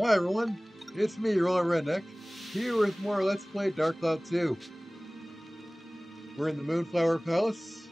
Hi everyone, it's me, Rolling Redneck, here with more Let's Play Dark Cloud 2. We're in the Moonflower Palace,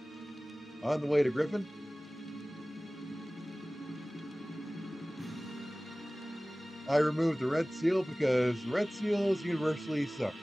on the way to Griffon. I removed the red seal because red seals universally suck.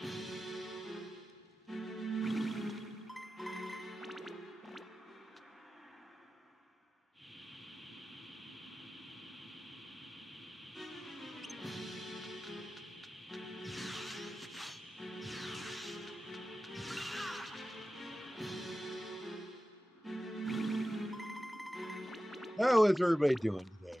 How is everybody doing today?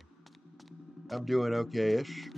I'm doing okay-ish.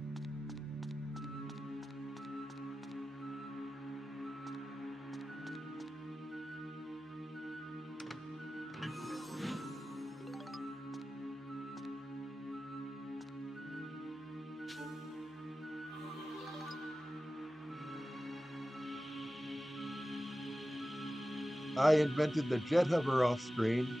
I invented the jet hover off screen.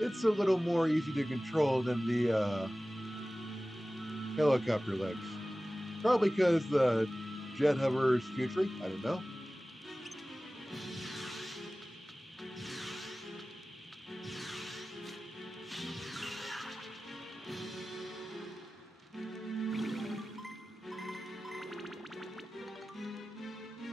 It's a little more easy to control than the uh, helicopter legs. Probably because the jet hover is. I don't know.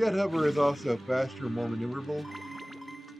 Jet hover is also faster and more maneuverable,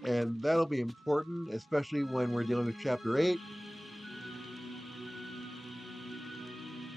and that'll be important, especially when we're dealing with Chapter 8.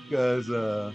Because, uh,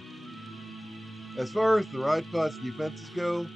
as far as the Ridepods defenses go,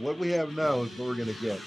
what we have now is what we're going to get.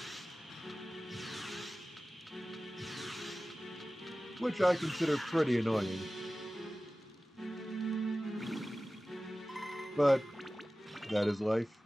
Which I consider pretty annoying. But, that is life.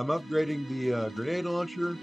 I'm upgrading the uh, grenade launcher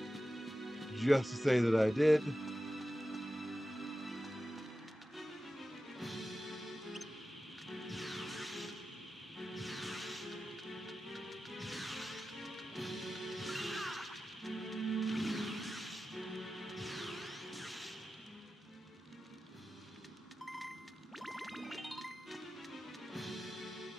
just to say that I did.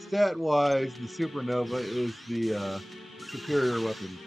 Stat wise, the Supernova is the uh, superior weapon.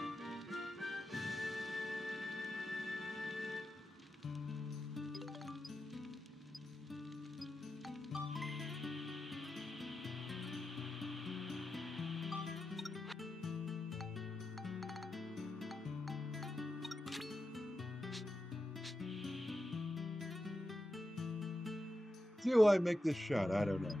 Do I make this shot? I don't know.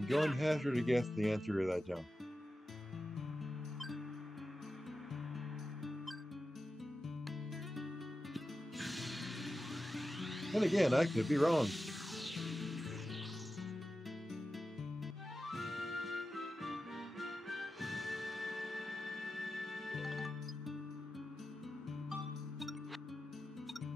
I'm going hazard a guess the answer to that jump. And again, I could be wrong.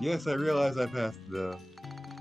Yes, I realize I passed the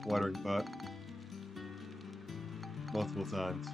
watering pot multiple times.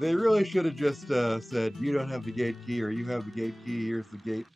They really should have just uh, said, you don't have the gate key, or you have the gate key, here's the gate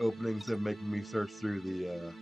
opening, instead of making me search through the, uh,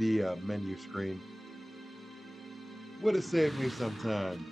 the uh, menu screen. Would have saved me some time.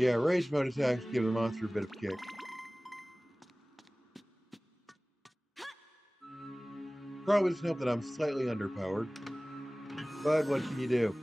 Yeah, rage mode attacks give the monster a bit of kick. Probably doesn't help that I'm slightly underpowered. But what can you do?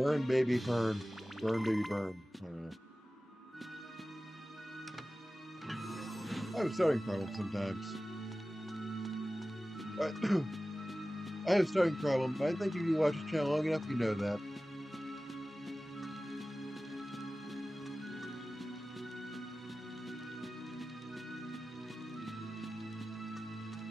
Burn, baby, burn. Burn, baby, burn. I have starting problems sometimes. I, have starting problem. I think if you watch the channel long enough, you know that.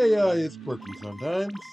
AI is quirky sometimes.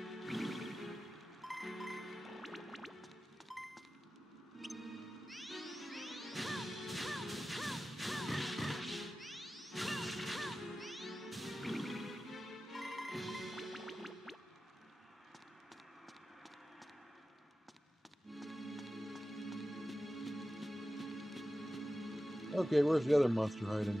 Okay, where's the other monster hiding?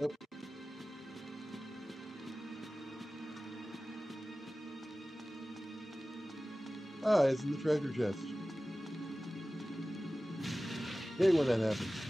Yep. Ah, it's in the treasure chest. Okay, when that happens.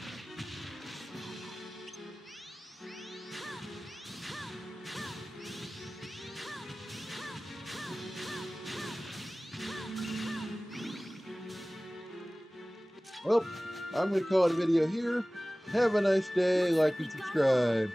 I'm going to call it a video here. Have a nice day, like and subscribe.